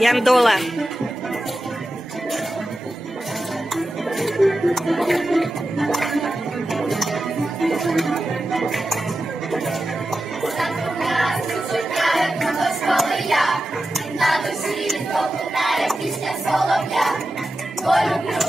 Яндола. Я на душі відгукає пісня солов'я.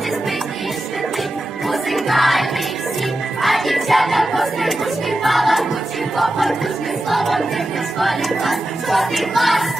хлопці збитні швидкі, музикальний всі, а дівчата постригучки, палагучі, попортушки, словом тих не школі клас, шостий клас.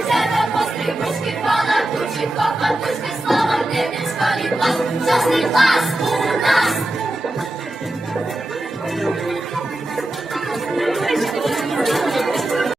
дівчата, пострибушки, палатучі, хопатушки, слава, дивницька ліпас, щасний клас у нас.